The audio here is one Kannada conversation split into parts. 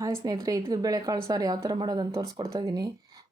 ಹಾಯ್ ಸ್ನೇಹಿತರೆ ಇದ್ರ ಬೇಳೆಕಾಳು ಸಾರು ಯಾವ ಥರ ಮಾಡೋದಂತ ತೋರಿಸ್ಕೊಡ್ತಾ ಇದ್ದೀನಿ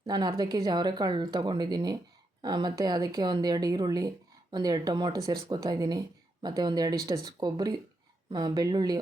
ನಾನು ಅರ್ಧ ಕೆ ಜಿ ಅವರೆಕಾಳು ತೊಗೊಂಡಿದ್ದೀನಿ. ಮತ್ತು ಅದಕ್ಕೆ ಒಂದೆರಡು ಈರುಳ್ಳಿ ಒಂದು ಎರಡು ಟೊಮೊಟೊ ಸೇರಿಸ್ಕೊತಾ ಇದ್ದೀನಿ ಮತ್ತು ಒಂದು ಎರಡು ಇಷ್ಟಷ್ಟು ಕೊಬ್ಬರಿ ಬೆಳ್ಳುಳ್ಳಿ,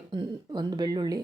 ಒಂದು ಬೆಳ್ಳುಳ್ಳಿ,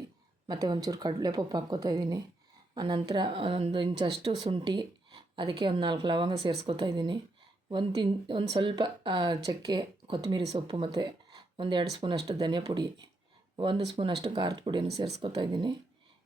ಮತ್ತು ಒಂಚೂರು ಕಡಲೆಪಪ್ಪು ಹಾಕ್ಕೋತಾ ಇದ್ದೀನಿ ಆನಂತರ ಒಂದು ಇಂಚಷ್ಟು ಶುಂಠಿ, ಅದಕ್ಕೆ ಒಂದು ನಾಲ್ಕು ಲವಂಗ ಸೇರಿಸ್ಕೊತಾ ಇದ್ದೀನಿ ಒಂದು ತಿನ್, ಒಂದು ಸ್ವಲ್ಪ ಚಕ್ಕೆ, ಕೊತ್ತಂಬರಿ ಸೊಪ್ಪು, ಮತ್ತು ಒಂದೆರಡು ಸ್ಪೂನಷ್ಟು ಧನಿಯಾ ಪುಡಿ, ಒಂದು ಸ್ಪೂನಷ್ಟು ಖಾರದ ಪುಡಿಯನ್ನು ಸೇರಿಸ್ಕೊತಾ ಇದ್ದೀನಿ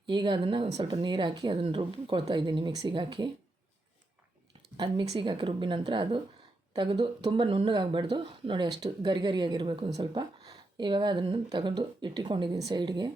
ಈಗ ಅದನ್ನು ಸ್ವಲ್ಪ ನೀರು ಹಾಕಿ ಅದನ್ನು ರುಬ್ಕೊಳ್ತಾ ಇದ್ದೀನಿ ಮಿಕ್ಸಿಗೆ ಹಾಕಿ. ಅದು ಮಿಕ್ಸಿಗೆ ಹಾಕಿ ರುಬ್ಬಿ ನಂತರ ಅದು ತೆಗೆದು ತುಂಬ ನುಣ್ಣಗಾಗಬಾರ್ದು. ನೋಡಿ ಅಷ್ಟು ಗರಿ ಗರಿಯಾಗಿರಬೇಕು ಒಂದು ಸ್ವಲ್ಪ. ಇವಾಗ ಅದನ್ನು ತೆಗೆದು ಇಟ್ಟುಕೊಂಡಿದ್ದೀನಿ ಸೈಡ್ಗೆ.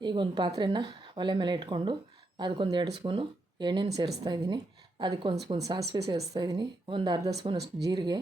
ಈಗ ಒಂದು ಪಾತ್ರೆನ ಒಲೆ ಮೇಲೆ ಇಟ್ಕೊಂಡು ಅದಕ್ಕೊಂದು ಎರಡು ಸ್ಪೂನು ಎಣ್ಣೆನ ಸೇರಿಸ್ತಾ ಇದ್ದೀನಿ. ಅದಕ್ಕೊಂದು ಸ್ಪೂನ್ ಸಾಸಿವೆ ಸೇರಿಸ್ತಾ ಇದ್ದೀನಿ. ಒಂದು ಅರ್ಧ ಸ್ಪೂನಷ್ಟು ಜೀರಿಗೆ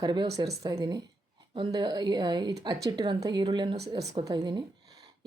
ಕರಿಬೇವು ಸೇರಿಸ್ತಾ ಇದ್ದೀನಿ. ಒಂದು ಅಚ್ಚಿಟ್ಟಿರೋಂಥ ಈರುಳ್ಳಿಯನ್ನು ಸೇರಿಸ್ಕೊತಾ ಇದ್ದೀನಿ.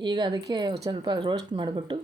ಈಗ ಅದಕ್ಕೆ ಸ್ವಲ್ಪ ರೋಸ್ಟ್ ಮಾಡಿಬಿಟ್ಟು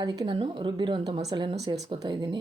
ಅದಕ್ಕೆ ನಾನು ರುಬ್ಬಿರುವಂಥ ಮಸಾಲೆಯನ್ನು ಸೇರಿಸ್ಕೊತಾ ಇದ್ದೀನಿ.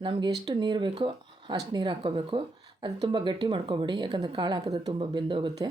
ನಮಗೆ ಎಷ್ಟು ನೀರು ಬೇಕೋ ಅಷ್ಟು ನೀರು ಹಾಕ್ಕೋಬೇಕು. ಅದು ತುಂಬ ಗಟ್ಟಿ ಮಾಡ್ಕೊಬೇಡಿ, ಯಾಕಂದರೆ ಕಾಳು ಹಾಕಿದ್ರೆ ತುಂಬ ಬೆಂದೋಗುತ್ತೆ.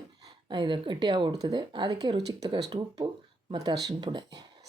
ಇದು ಗಟ್ಟಿಯಾಗಿ ಓಡ್ತದೆ ಅದಕ್ಕೆ ರುಚಿಗೆ ತಕ್ಕಷ್ಟು ಉಪ್ಪು ಮತ್ತು ಅರಶಿನ ಪುಡಿ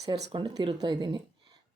ಸೇರಿಸ್ಕೊಂಡು ತಿರುತ್ತಾ ಇದ್ದೀನಿ.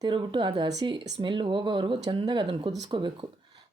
ತಿರುಗ್ಬಿಟ್ಟು ಅದು ಹಸಿ ಸ್ಮೆಲ್ ಹೋಗೋವರೆಗೂ ಚೆಂದಾಗಿ ಅದನ್ನು ಕುದಿಸ್ಕೋಬೇಕು.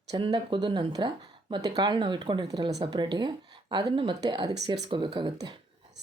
ಚೆಂದಾಗಿ ಕುದ ನಂತರ ಮತ್ತು ಕಾಳು ನಾವು ಇಟ್ಕೊಂಡಿರ್ತೀರಲ್ಲ ಸಪ್ರೇಟಿಗೆ ಅದನ್ನು ಮತ್ತೆ ಅದಕ್ಕೆ ಸೇರಿಸ್ಕೋಬೇಕಾಗತ್ತೆ.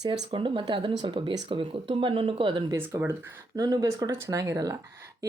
ಸೇರಿಸ್ಕೊಂಡು ಮತ್ತು ಅದನ್ನು ಸ್ವಲ್ಪ ಬೇಯಿಸ್ಕೋಬೇಕು. ತುಂಬ ನುಣ್ಣಗೂ ಅದನ್ನು ಬೇಯಿಸ್ಕೋಬಾರ್ದು. ನುಣ್ಣು ಬೇಯಿಸ್ಕೊಂಡ್ರೆ ಚೆನ್ನಾಗಿರಲ್ಲ.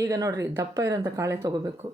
ಈಗ ನೋಡಿರಿ, ದಪ್ಪ ಇರೋಂಥ ಕಾಳೆ ತೊಗೋಬೇಕು.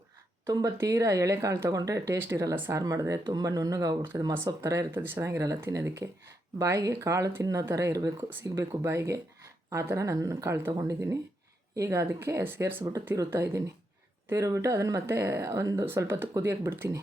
ತುಂಬ ತೀರಾ ಎಳೆ ಕಾಳು ತೊಗೊಂಡ್ರೆ ಟೇಸ್ಟ್ ಇರಲ್ಲ. ಸಾರು ಮಾಡಿದ್ರೆ ತುಂಬ ನುಣ್ಣಗಾಗ್ಬಿಡ್ತದೆ. ಮಸೊಪ್ಪು ಥರ ಇರ್ತದೆ. ಚೆನ್ನಾಗಿರಲ್ಲ ತಿನ್ನೋದಕ್ಕೆ. ಬಾಯಿಗೆ ಕಾಳು ತಿನ್ನೋ ಥರ ಇರಬೇಕು. ಸಿಗಬೇಕು ಬಾಯಿಗೆ. ಆ ಥರ ನಾನು ಕಾಳು ತೊಗೊಂಡಿದ್ದೀನಿ. ಈಗ ಅದಕ್ಕೆ ಸೇರಿಸ್ಬಿಟ್ಟು ತಿರುತ್ತಾ ಇದ್ದೀನಿ. ತಿರುಬಿಟ್ಟು ಅದನ್ನು ಮತ್ತೆ ಒಂದು ಸ್ವಲ್ಪ ಹೊತ್ತು ಕುದಿಯೋಕೆ ಬಿಡ್ತೀನಿ.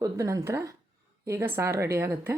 ಕುದ್ದ ನಂತರ ಈಗ ಸಾರು ರೆಡಿ ಆಗುತ್ತೆ.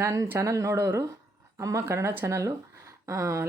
ನನ್ನ ಚಾನಲ್ ನೋಡೋರು ಅಮ್ಮ ಕನ್ನಡ ಚಾನಲ್ಲು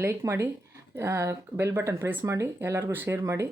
ಲೈಕ್ ಮಾಡಿ ಬೆಲ್ ಬಟನ್ ಪ್ರೆಸ್ ಮಾಡಿ, ಎಲ್ಲರಿಗೂ ಶೇರ್ ಮಾಡಿ.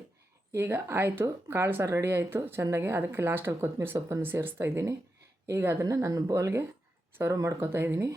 ಈಗ ಆಯಿತು, ಕಾಳು ಸಾರು ರೆಡಿ ಆಯಿತು ಚೆನ್ನಾಗಿ ಅದಕ್ಕೆ ಲಾಸ್ಟಲ್ಲಿ ಕೊತ್ತಂಬರಿ ಸೊಪ್ಪನ್ನು ಸೇರಿಸ್ತಾ ಇದ್ದೀನಿ. ಈಗ ಅದನ್ನು ನನ್ನ ಬೋಲ್ಗೆ ಸರ್ವ್ ಮಾಡ್ಕೋತಾ ಇದ್ದೀನಿ.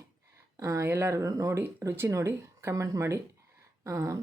ಎಲ್ಲರೂ ನೋಡಿ, ರುಚಿ ನೋಡಿ ಕಮೆಂಟ್ ಮಾಡಿ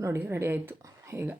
ನೋಡಿ ರೆಡಿ ಆಯಿತು. ಈಗ.